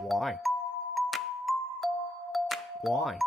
Why? Why?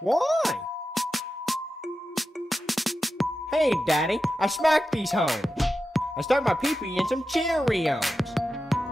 Why? Hey, Daddy, I smacked these homes. I stuck my pee-pee in some Cheerios.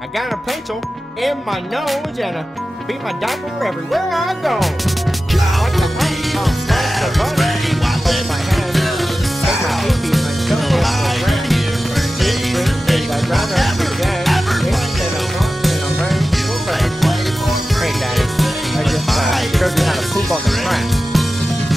I got a pencil in my nose and I beat my diaper everywhere I go.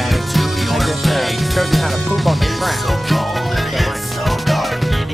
I just uh, showed you how to poop on the crack.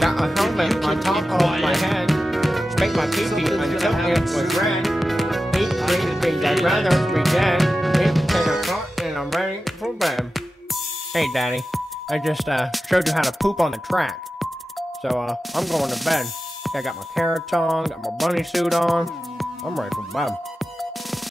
Got a helmet on top of my head. Spank my until it was red. Eat green things I'd rather be dead. It's 10 o'clock and I'm ready for bed. Hey, Daddy. I just uh, showed you how to poop on the track. So uh, I'm going to bed. I got my carrot on, got my bunny suit on. I'm ready for bed.